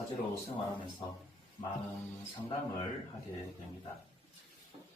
사제로 생활하면서 많은 상담을 하게 됩니다.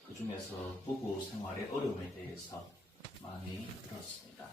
그 중에서 부부 생활의 어려움에 대해서 많이 들었습니다.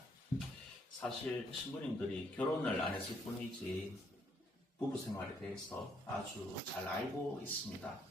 사실 신부님들이 결혼을 안 했을 뿐이지 부부 생활에 대해서 아주 잘 알고 있습니다.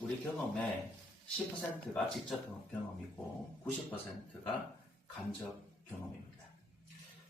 우리 경험의 10%가 직접 경험이고 90%가 간접 경험입니다.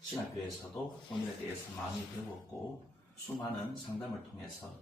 신학교에서도 본인에 대해서 많이 배웠고 수많은 상담을 통해서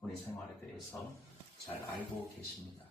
본인 생활에 대해서 잘 알고 계십니다.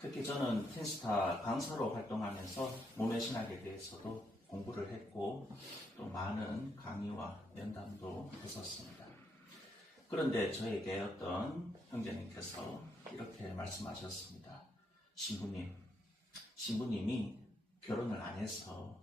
특히 저는 텐스타 강사로 활동하면서 몸의 신학에 대해서도 공부를 했고 또 많은 강의와 면담도 했었습니다. 그런데 저에게 어떤 형제님께서 이렇게 말씀하셨습니다. 신부님, 신부님이 결혼을 안 해서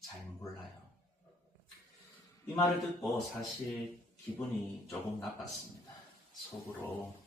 잘 몰라요. 이 말을 듣고 사실 기분이 조금 나빴습니다. 속으로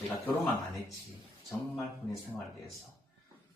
내가 결혼만 안 했지 정말 본인 생활에 대해서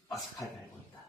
빠삭하게 알고 있다.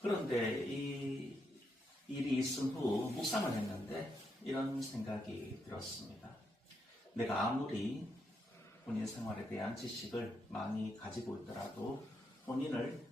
그런데 이 일이 있은 후 묵상을 했는데 이런 생각이 들었습니다. 내가 아무리 본인 생활에 대한 지식을 많이 가지고 있더라도 본인을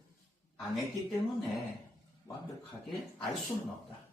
안 했기 때문에 완벽하게 알 수는 없다.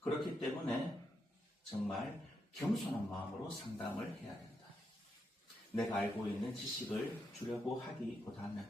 그렇기 때문에 정말 겸손한 마음으로 상담을 해야 된다. 내가 알고 있는 지식을 주려고 하기보다는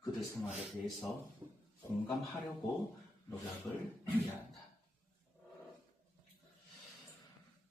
그들 생활에 대해서 공감하려고 노력을 해야 한다.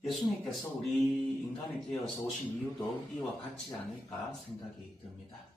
예수님께서 우리 인간이 되어서 오신 이유도 이와 같지 않을까 생각이 듭니다.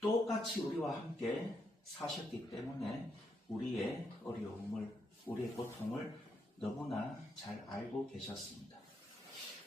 똑같이 우리와 함께 사셨기 때문에 우리의 어려움을, 우리의 고통을 너무나 잘 알고 계셨습니다.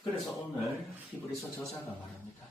그래서 오늘 히브리서 저자가 말합니다.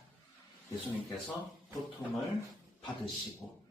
예수님께서 고통을 받으시고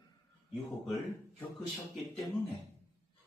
유혹을 겪으셨기 때문에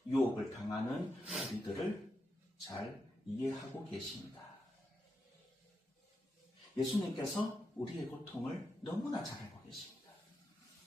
유혹을 당하는 우리들을 잘 이해하고 계십니다. 예수님께서 우리의 고통을 너무나 잘 알고 계십니다.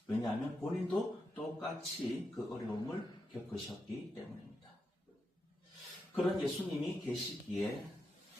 왜냐하면 본인도 똑같이 그 어려움을 겪으셨기 때문입니다. 그런 예수님이 계시기에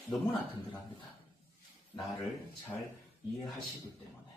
너무나 든든합니다. 나를 잘 이해하시기 때문에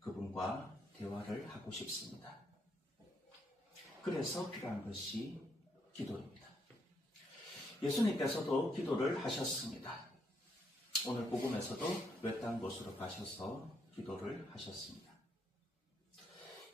그분과 대화를 하고 싶습니다. 그래서 필요한 것이 기도입니다. 예수님께서도 기도를 하셨습니다. 오늘 복음에서도 외딴 곳으로 가셔서 기도를 하셨습니다.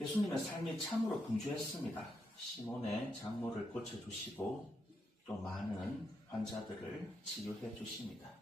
예수님의 삶이 참으로 분주했습니다. 시몬의 장모를 고쳐주시고 또 많은 환자들을 치유해 주십니다.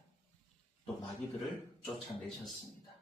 또 마귀들을 쫓아내셨습니다.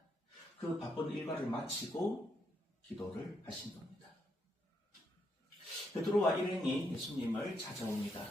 그 바쁜 일과를 마치고 기도를 하신 겁니다. 베드로와 일행이 예수님을 찾아옵니다.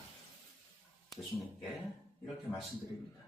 예수님께 이렇게 말씀드립니다.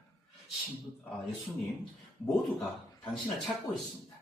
아, 예수님, 모두가 당신을 찾고 있습니다.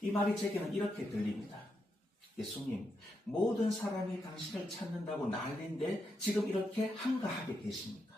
이 말이 제게는 이렇게 들립니다. 예수님, 모든 사람이 당신을 찾는다고 난리인데 지금 이렇게 한가하게 계십니까?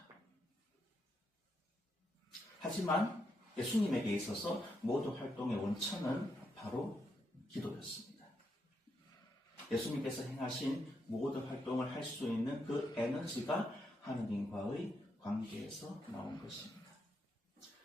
하지만 예수님에게 있어서 모든 활동의 원천은 바로 기도였습니다. 예수님께서 행하신 모든 활동을 할 수 있는 그 에너지가 하느님과의 관계에서 나온 것입니다.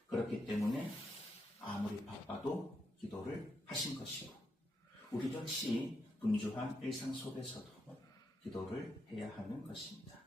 그렇기 때문에 아무리 바빠도 기도를 하신 것이고 우리 역시 분주한 일상 속에서도 기도를 해야 하는 것입니다.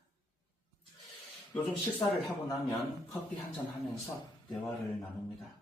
요즘 식사를 하고 나면 커피 한 잔 하면서 대화를 나눕니다.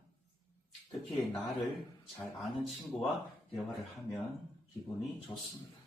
특히 나를 잘 아는 친구와 대화를 하면 기분이 좋습니다.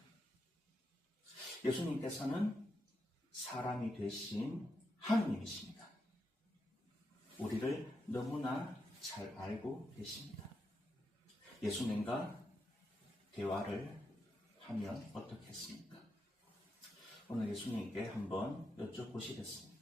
예수님께서는 사람이 되신 하느님이십니다. 우리를 너무나 잘 알고 계십니다. 예수님과 대화를 하면 어떻겠습니까? 오늘 예수님께 한번 여쭤보시겠습니다.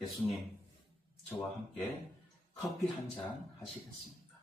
예수님, 저와 함께 커피 한 잔 하시겠습니까?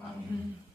아멘.